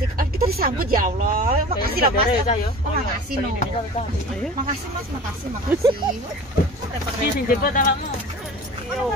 Ah, kita disambut ya Allah. Makasih loh Mas. Oh, makasih no. Makasih Mas, makasih, makasih. Ini sing jemput awakmu. Yo.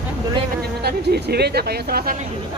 Ah, dulu yang penjemputan di dhewe cah kaya suasana ini.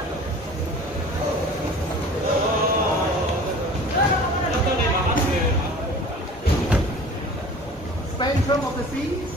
Spectrum of the Seas.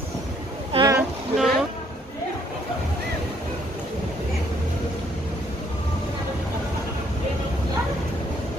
Ah, no.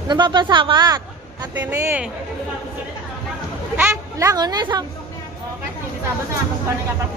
Numpak pesawat katene. Eh, lah ngene sam. Oh, kapal kapal.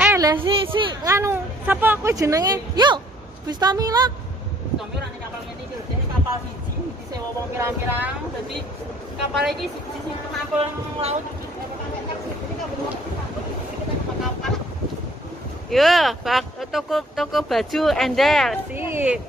Eh lah si si nganu sapa kowe jenenge? Yuk, Bustami lah. Kami ora kapal ngene iki, dene kapal siji disewa wong pirang-pirang. Dadi kapal iki siji sing nang laut. Yo, bak toko toko baju endel sip.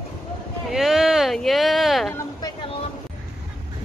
Yo, yo.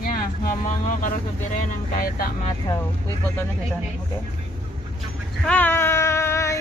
Ya, ngomong karo supire nang kae tak madau. Kuwi fotone sudah, oke. Hai.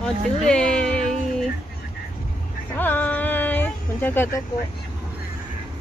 Oh, duwe. Hai, penjaga toko.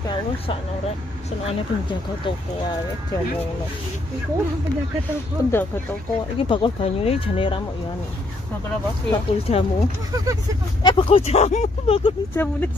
Kalau sakno rek, senane penjaga toko wae jamono. Iku penjaga toko. Penjaga toko. Iki bakal banyune jane ra mok ya. anu. Bakal apa? Bakul jamu. eh bakul jamu, bakul jamu nih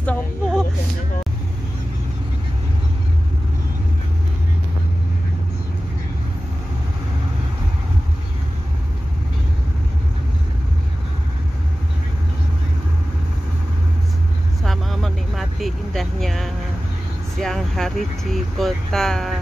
kota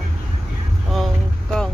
Hong Kong.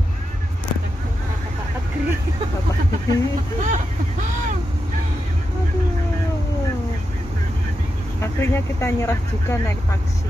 Akhirnya kita nyerah juga naik taksi.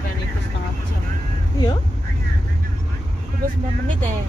Kan itu setengah jam. Iya. Udah 9 menit ya.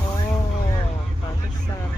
Oh, pantesan.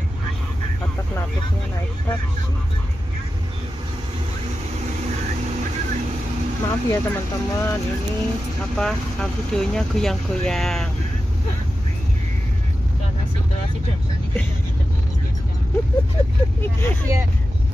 Alternatifnya naik taksi. Maaf ya teman-teman, ini apa videonya goyang-goyang. Karena situasi dan.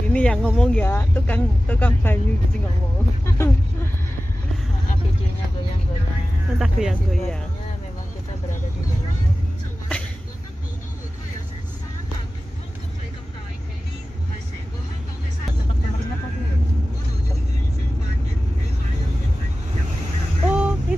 Ini yang ngomong ya, tukang tukang banyu gitu ngomong. Videonya goyang-goyang. Entah goyang-goyang. Situasinya memang kita berada di dalam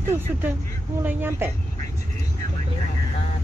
Itu sudah mulai nyampe. kelihatan.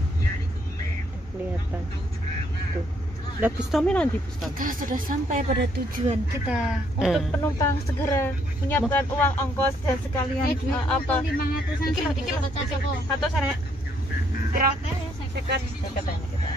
Kelihatan. Tuh. Lah Bustami nanti Bustami. Kita sudah sampai pada tujuan kita untuk Hmm. penumpang segera menyiapkan uang ongkos dan sekalian eh, apa iki iki lho satu sana kira sekat Dekat ini kita.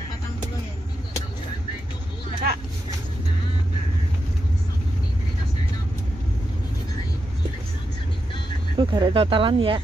Kak. Tuh garek totalan ya.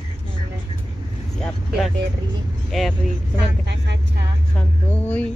Siap. Beri Eri. Santai saja santuy.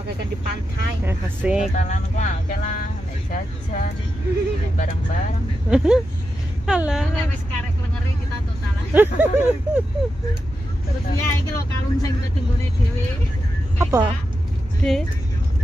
bagaikan di pantai Asik. Totalan ku akeh lah, nek jajan, nek barang-barang. Alah. wis karek lengeri kita totalan terus ya iki lho kalung sing kedenggone dhewe Apa? De.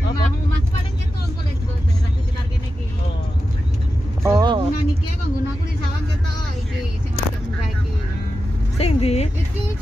Omah omah paling keton kok lek daerah sekitar kene iki. Oh. Oh. Bangunan iki kok nggon aku di sawang ketok iki sing. Sing di. Iki.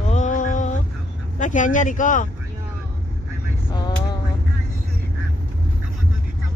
Oh. Lagi anyar iko. Yo. Oh.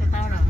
Lah.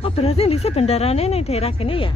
Oh berarti di bendarane ning daerah kene ya?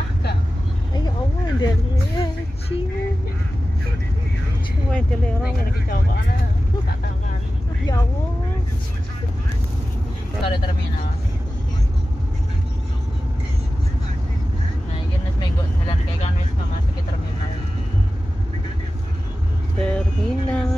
Ah. Ayo Allah ndele cium. Cuma ndele orang iki cowokane tak tahu kan. Ya Allah. Terminal. Nah, ini minggu jalan kayak kan wis memasuki terminal. Terminal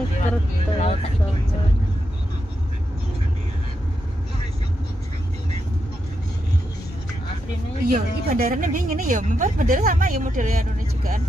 Iya, ini bandaranya dia ya. Memang bandara sama ya modelnya anu juga kan.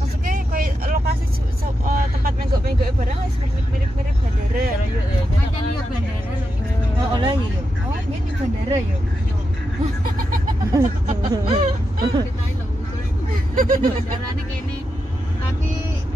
Maksudnya kayak menggok-menggok barang wis mirip-mirip bandara. Kalau yuk ya, jadi Macam kan iya bandara. bandara ya yo. Oh, ini di bandara yo. kita lho bandarane kene tapi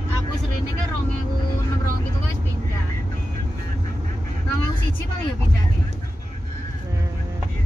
aku serene kan 2006 2007 kan wis pindah 2001 paling ya pindah nih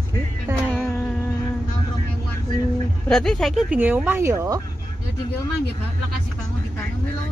kita tahun 2000-an Hmm, berarti saya tinggal omah ya ya omah nggih Pak. lokasi bangun dibangun lho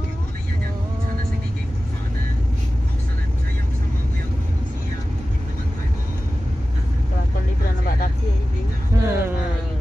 Kelakon liburan Mbak Taksi ini. hmm.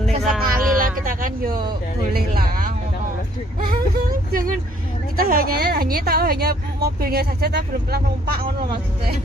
Lah Sesekali lah kita kan yo boleh lah. Jangan kita hanya hanya tahu hanya mobilnya saja tapi belum pernah numpak ngono maksudnya.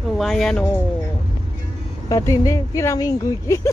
lumayan oh berarti ini pirang minggu iki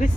wis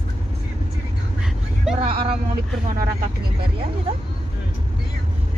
Orang-orang mau libur ngono orang kadung ya gitu.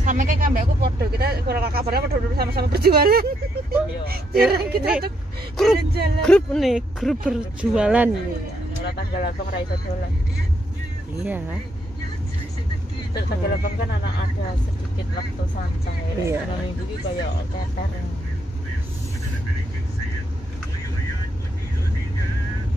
Sama kayak kambing aku podo kita kurang kabarnya podo sama-sama berjualan. Iya. Jarang kita Ini untuk grup grup nih grup berjualan nih Ora tanggal langsung ra iso dolan. iya tanggal 8 kan anak ada sedikit waktu santai. Iya. Dua minggu iki kayak keter.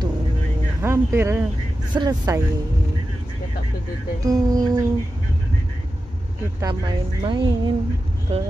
tuh hampir selesai tuh kita main-main ke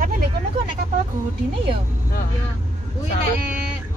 Tapi nek kono kok nek kapal godine ya ya kuwi Sama. nek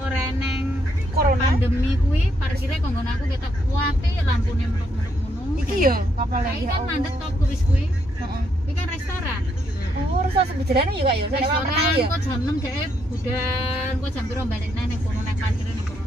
ora neng corona. pandemi kuwi parkire kanggo aku ketok kuwi lampune melok-melok ngono Iki ya kapal lagi. iki kan mandek tok kuwi kuwi Heeh. iki kan restoran Oh, rasa sebejarane ya kak ya. Saya restoran kenal ya. kok jam 6 dhek budan kok jam piro balik nang ning kono nek parkire ning kono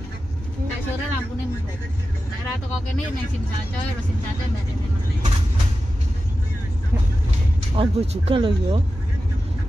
nek sore lampune melok nek ra teko kene sim saco terus sim saco balik nang Ambo juga loh yo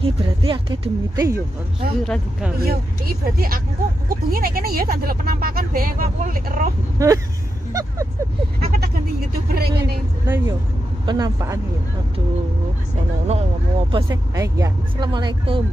ini berarti akademite yo Hah? ora digawe Iya, iki berarti aku kok aku bengi nek kene ya tak delok penampakan bae aku li- roh. aku tak ganti YouTuber nek kene. lah yo penampakan yo aduh ono ono ngomong apa sih eh ya assalamualaikum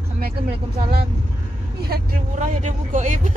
Assalamualaikum Waalaikumsalam. Ya, ada murah ya ada mugoib.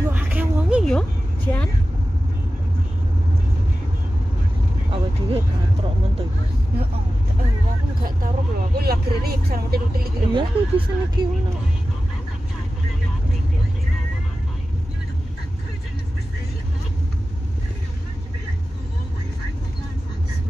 yo akeh wonge yo Jan awak dhewe katrok men to yo Ya eh, aku enggak taruh loh. Aku lagi rene ya bisa mutil-mutil iki lho. iya aku bisa lagi ngono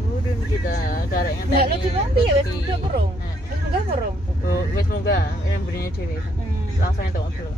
Mudun kita gareknya Enggak lebih mampi ya wis udah kurung. Nah, Wis enggak kurung. Oh, wis munggah yang berinya dhewe. Hmm. Langsung entuk mobil.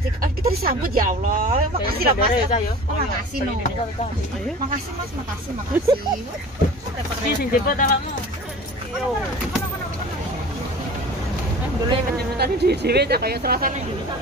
Kita disambut ya Allah. Makasih loh Mas. Oh, makasih no. Makasih Mas, makasih, makasih. Ini sing jemput awakmu. Yo. Ah, boleh penjemputan di dhewe cah kayak suasana Indonesia.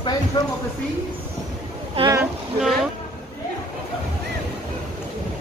Spectrum of the Seas. ah no numpak pesawat atene eh lah ngene sam Oh, kan sing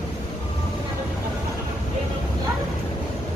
ditambah sama kembali kapal gede. oh Ada kapal pesiar ya? Numpak ya oleh lho. Bayar alaran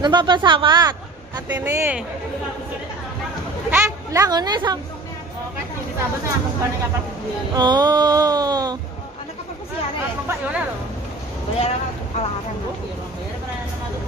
Bu. Iya, Bang. Bayar pernah nama tuh.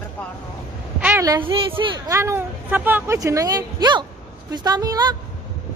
Perkara. eh lah si si nganu sapa kowe jenenge yo Bustami lah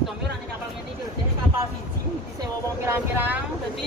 Tommy ora ning kapal ngene iki dene kapal siji disewa wong pirang-pirang. Dadi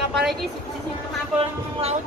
kapal iki sisi kenapa nang laut.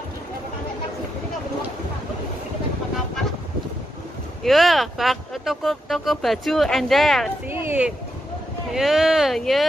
Yo bak toko toko baju endel sip. Yo yo